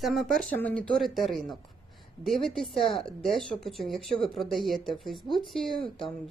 Саме перше моніторите ринок. Дивитеся, де що по чому. Якщо ви продаєте в Фейсбуці, там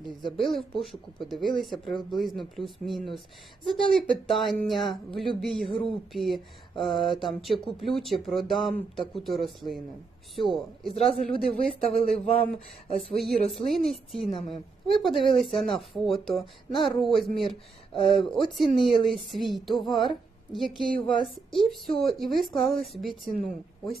забили в пошуку, подивилися приблизно плюс-мінус, задали питання в будь-якій групі, е, там, чи куплю, чи продам таку-то рослину. Все. І зразу люди виставили вам е, свої рослини з цінами. Ви подивилися на фото, на розмір, е, оцінили свій товар який у вас, і все, і ви склали собі ціну. Ось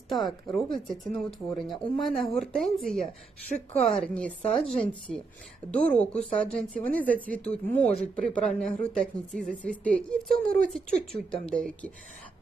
так робиться ціноутворення. У мене гортензія, шикарні саджанці, до року саджанці, вони зацвітуть, можуть при правильній агротехніці зацвісти, і в цьому році чуть-чуть там деякі.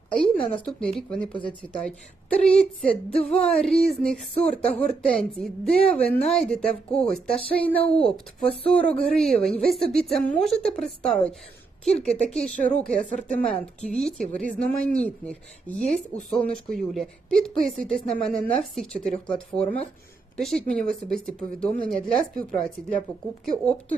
А і на наступний рік вони позацвітають. 32 різних сорта гортензій. Де ви знайдете в когось? Та ще й на опт по 40 гривень. Ви собі це можете представити? Тільки такий широкий асортимент квітів різноманітних є у сонечку Юлія. Підписуйтесь на мене на всіх чотирьох платформах. Пишіть мені в особисті повідомлення для співпраці, для покупки опту,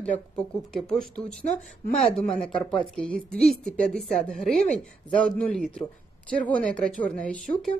для покупки поштучно. Мед у мене карпатський є 250 гривень за одну літру. Червона ікра чорної щуки.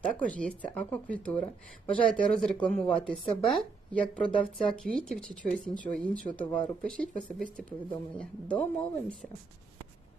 Також є ця аквакультура. Бажаєте розрекламувати себе як продавця квітів чи чогось іншого іншого товару? Пишіть в особисті повідомлення. Домовимося!